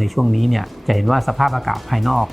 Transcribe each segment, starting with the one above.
ในช่วงนี้เนี่ยจะเห็นว่าสภาพอากาศภายนอก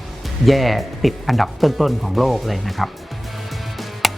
แย่ติดอันดับต้นๆของโลกเลยนะครับ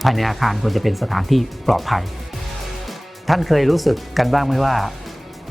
ภายในอาคารควรจะเป็นสถานที่ปลอดภัย ท่านเคยรู้สึกกันบ้างไหมว่า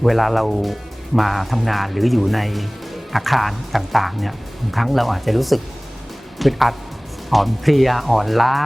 เวลาเรามาทำงานหรืออยู่ในอาคารต่างๆเนี่ยบางครั้งเราอาจจะรู้สึกอึดอัดอ่อนเพลียอ่อนล้า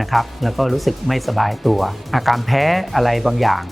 นะครับ แล้วก็รู้สึกไม่สบายตัว อาการแพ้อะไรบางอย่าง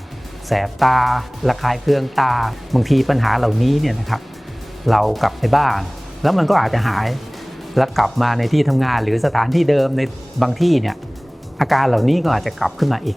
แสบตาระคายเคืองตา บางทีปัญหาเหล่านี้เนี่ยนะครับ เรากลับไปบ้าน แล้วมันก็อาจจะหาย แล้วกลับมาในที่ทำงานหรือสถานที่เดิมในบางที่เนี่ยอาการเหล่านี้ก็อาจจะกลับขึ้นมาอีก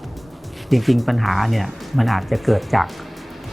จริงๆปัญหาเนี่ยมันอาจจะเกิดจาก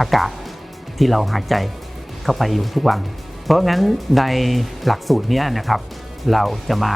อากาศที่เราหายใจเข้าไปอยู่ทุกวัน เพราะงั้นในหลักสูตรนี้นะครับ เราจะมา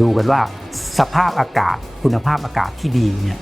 ดูกันว่าสภาพอากาศคุณภาพอากาศที่ดีเนี่ย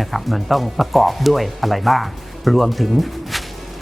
นะครับมันต้องประกอบด้วยอะไรบ้าง รวมถึง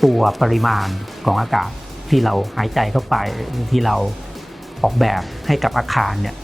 ตัวปริมาณของอากาศ ที่เราหายใจเข้าไปที่เราออกแบบให้กับอาคารเนี่ย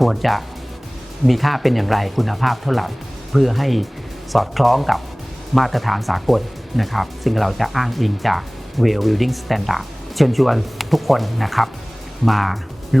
ควรจะมีค่าเป็นอย่างไรคุณภาพเท่าไหร่เพื่อให้สอดคล้องกับมาตรฐานสากลนะครับ ซึ่งเราจะอ้างอิงจาก Well Building Standard เชิญชวนทุกคนนะครับมา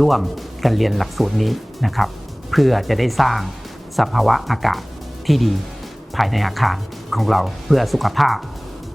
ร่วมกันเรียนหลักสูตรนี้นะครับ เพื่อจะได้สร้างสภาวะอากาศที่ดีภายในอาคารของเราเพื่อสุขภาพ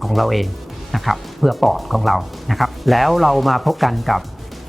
ของเราเอง นะครับเพื่อปอดของเรานะครับแล้วเรามาพบกันกับ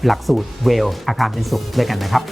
หลักสูตรเวลอาคารเป็นสุขด้วยกันนะครับ